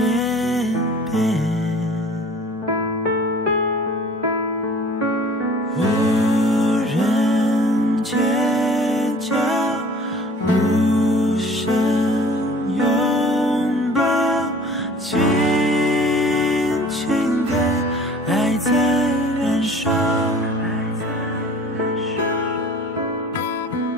Yeah.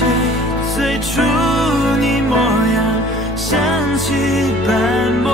起最初你模样，想起斑驳。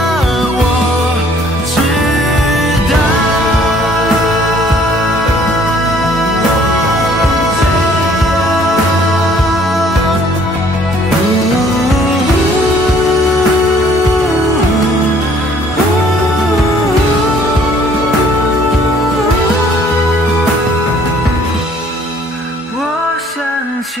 起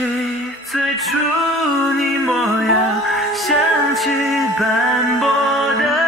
最初你模样想起斑驳的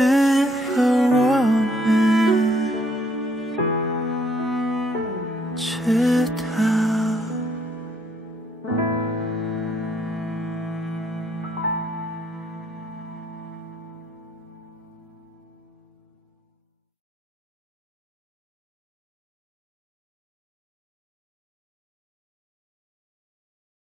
Hey.